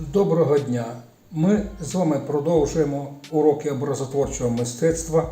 Доброго дня! Ми з вами продовжуємо уроки образотворчого мистецтва,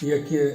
які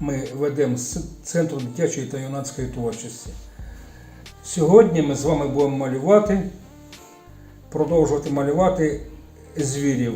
ми ведемо з Центру дитячої та юнацької творчості. Сьогодні ми з вами будемо малювати, продовжувати малювати звірів,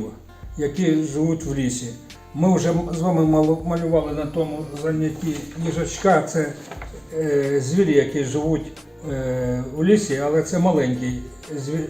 які живуть в лісі. Ми вже з вами малювали на тому занятті їжачка. Це е, звірі, які живуть е, у лісі, але це маленькі звірі.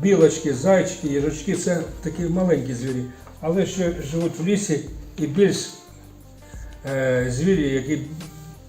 Білочки, зайчики, їжачки це такі маленькі звірі, але ще живуть в лісі і більш е, звірі, які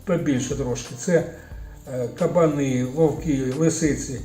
побільше трошки. Це е, кабани, вовки, лисиці,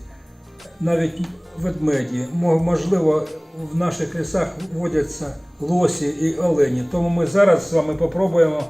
навіть ведмеді. Можливо, в наших лісах водяться лосі і олені. Тому ми зараз з вами попробуємо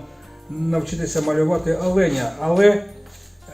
навчитися малювати оленя. Але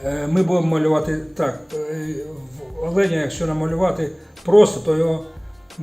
е, ми будемо малювати так. е, Оленя, якщо намалювати просто, то його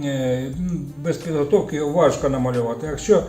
е, без підготовки важко намалювати. Якщо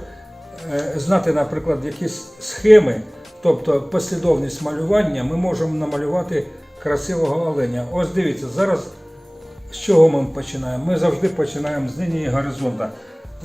е, знати, наприклад, якісь схеми, тобто послідовність малювання, ми можемо намалювати красивого оленя. Ось дивіться, зараз з чого ми починаємо? Ми завжди починаємо з лінії горизонта.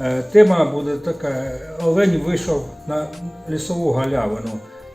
Е, Тема буде така: олень вийшов на лісову галявину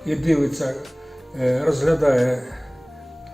і дивиться, розглядає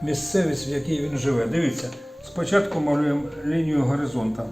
місцевість, в якій він живе. Дивіться, спочатку малюємо лінію горизонта.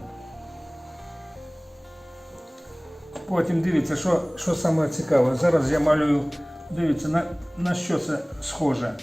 Потім дивіться, що, що саме цікаве. Зараз я малюю, дивіться, на, на що це схоже.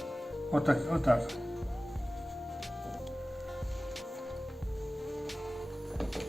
Отак, отак.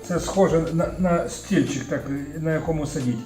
Це схоже на, на стільчик, так, на якому сидіть.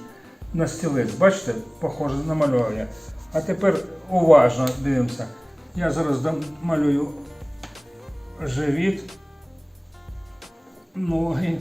На стілець. Бачите? Похоже намалював я. А тепер уважно дивимося. Я зараз малюю живіт, ноги,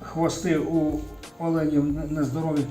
хвости у оленів не- нездорові,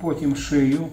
потім шию,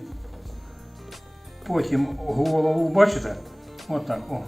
потім голову, бачите? Отак, о.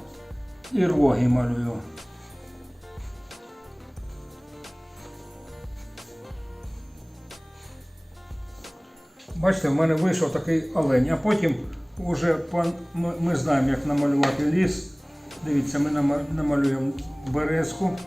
І роги малюю. Бачите, в мене вийшов такий олень, а потім вже ми знаємо, як намалювати ліс. Дивіться, ми намалюємо березку.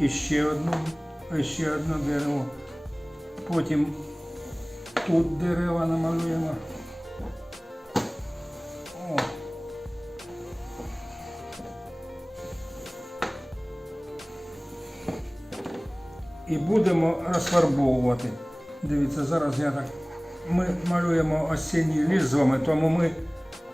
І ще одну, ще одне дерево. Потім тут дерева намалюємо. О. і будемо розфарбовувати. Дивіться, зараз я так. Ми малюємо осінній ліс з вами, тому ми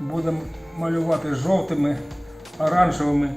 будемо малювати жовтими, оранжевими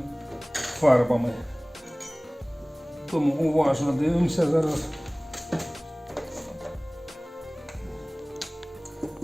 фарбами. Тому уважно дивимося зараз.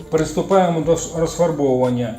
Приступаємо до розфарбовування.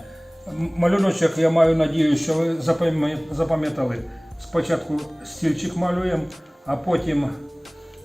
Малюночок, я маю надію, що ви запам'ятали. Спочатку стільчик малюємо, а потім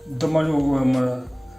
домальовуємо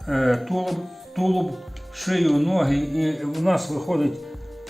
е, тулуб, тулуб, шию, ноги, і в нас виходить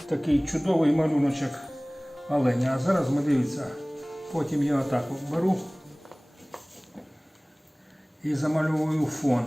такий чудовий малюночок оленя. А зараз ми дивіться, потім я отак от беру і замальовую фон.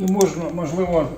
І можна, можливо,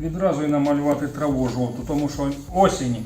відразу і намалювати траву жовту, тому що осінь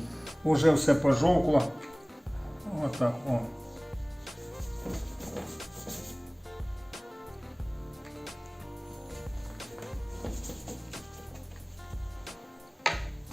вже все пожовкло. Отак, о.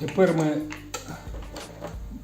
Тепер ми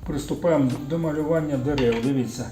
приступаємо до малювання дерев. Дивіться.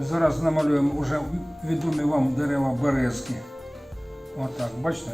Зараз намалюємо вже відомі вам дерева березки. Отак, бачите?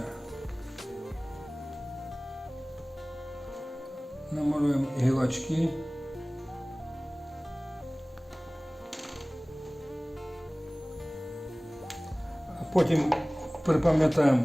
Намалюємо гілочки. Потім припам'ятаємо,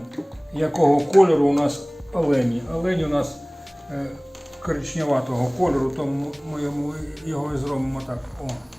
якого кольору у нас олені. Олень у нас е, коричневатого кольору, тому ми його і зробимо так. О.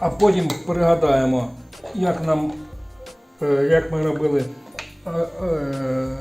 А потім пригадаємо, як нам, е, як ми робили е, е,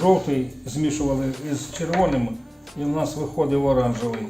жовтий, змішували з червоним, і в нас виходив оранжевий.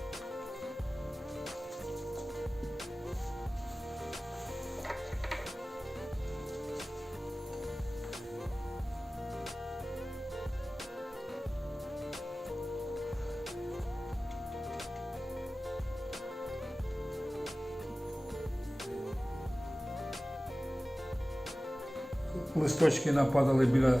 Листочки нападали біля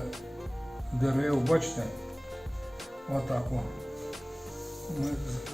дерев, бачите? Отак о. Ми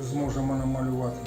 зможемо намалювати.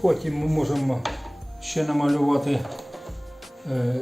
Потім ми можемо ще намалювати е,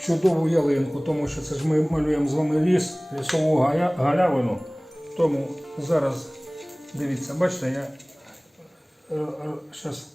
чудову ялинку, тому що це ж ми малюємо з вами ліс, лісову галявину. Тому зараз дивіться, бачите, я зараз.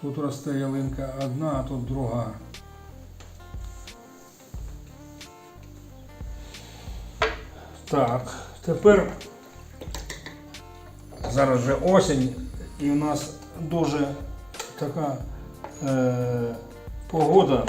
Тут росте ялинка одна, а тут друга. Так, тепер зараз вже осінь, і в нас дуже така е, погода.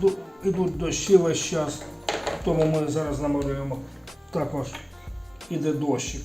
Ду- Ідуть дощі весь час, тому ми зараз намалюємо також іде дощик.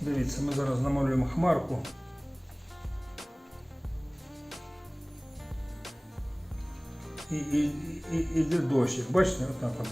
Дивіться, ми зараз намалюємо хмарку. І, і, і, іде дощик. Бачите, отак от.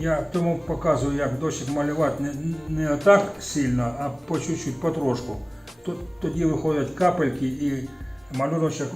Я тому показую, як дощик малювати не, не так сильно, а по чуть-чуть, потрошку. Тут, тоді виходять капельки і малюночок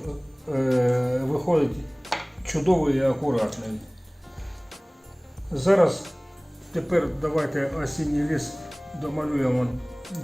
е, виходить чудовий і акуратний. Зараз тепер давайте осінній ліс домалюємо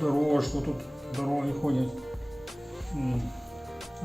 дорожку, тут дороги ходять.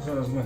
Зараз ми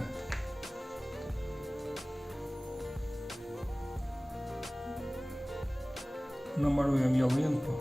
намалюємо ялинку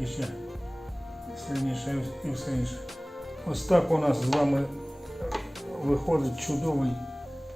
і ще сильніше і все інше. Ось так у нас з вами виходить чудовий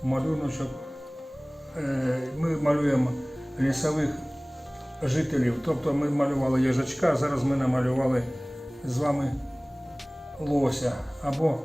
малюночок. Е, Ми малюємо лісових жителів, тобто ми малювали їжачка, зараз ми намалювали з вами лося або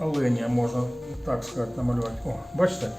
оленя, можна так сказати, намалювати. О, бачите?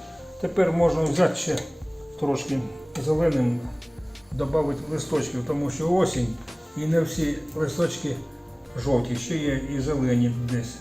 Тепер можна взяти ще трошки зеленим додати листочків, тому що осінь і не всі листочки жовті, ще є і зелені десь.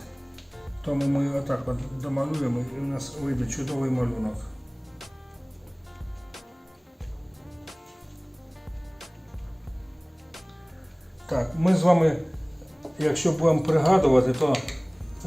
Тому ми отак от домалюємо і у нас вийде чудовий малюнок. Так, ми з вами, якщо будемо пригадувати, то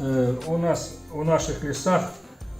е, у нас у наших лісах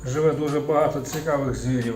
живе дуже багато цікавих звірів.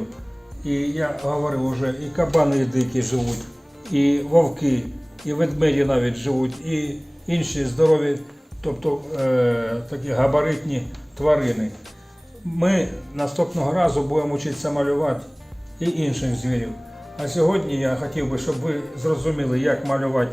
І я говорив вже, і кабани дикі живуть, і вовки, і ведмеді навіть живуть, і інші здорові, тобто е, такі габаритні тварини. Ми наступного разу будемо вчитися малювати і інших звірів. А сьогодні я хотів би, щоб ви зрозуміли, як малювати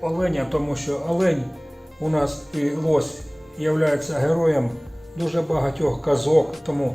оленя, тому що олень у нас і лось є героєм дуже багатьох казок, тому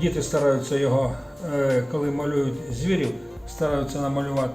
діти стараються його, е, коли малюють звірів, стараються намалювати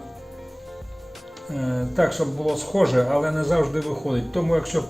так, щоб було схоже, але не завжди виходить. Тому якщо,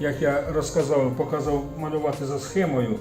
як я розказав, показав малювати за схемою,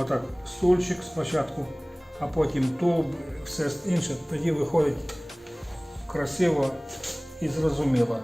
отак стульчик спочатку, а потім тулуб, все інше, тоді виходить красиво і зрозуміло.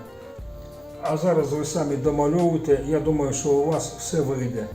А зараз ви самі домальовуєте, я думаю, що у вас все вийде.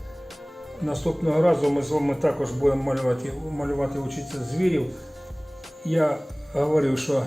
Наступного разу ми з вами також будемо малювати, малювати учитися звірів. Я говорив, що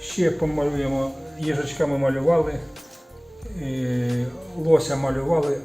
ще помалюємо, їжачками малювали, лося малювали,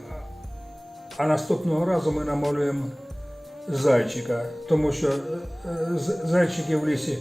а наступного разу ми намалюємо зайчика, тому що е, зайчики в лісі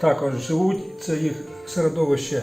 також живуть, це їх середовище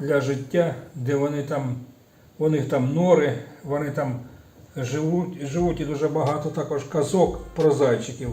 для життя, де вони там, у них там нори, вони там живуть, живуть і дуже багато також казок про зайчиків,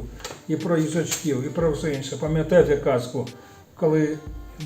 і про їжачків, і про все інше. Пам'ятаєте казку, коли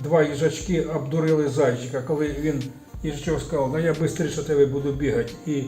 два їжачки обдурили зайчика, коли він їжачок сказав, ну я швидше тебе буду бігати. І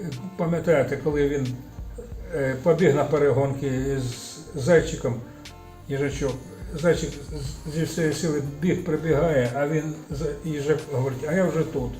е, пам'ятаєте, коли він е, побіг на перегонки з зайчиком, їжачок, зайчик зі всієї сили біг прибігає, а він їжак говорить, а я вже тут.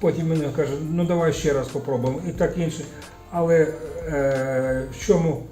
Потім він каже, ну давай ще раз попробуємо. І так інше. Але е, в чому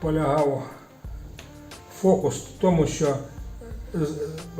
полягав фокус? В тому, що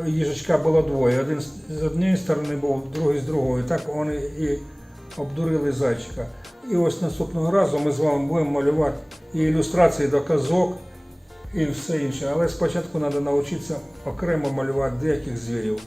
їжачка було двоє. Один з з однієї сторони був, другий з другої. Так вони і обдурили зайчика. І ось наступного разу ми з вами будемо малювати і ілюстрації до казок, і все інше. Але спочатку треба навчитися окремо малювати деяких звірів.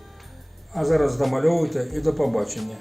А зараз домальовуйте і до побачення.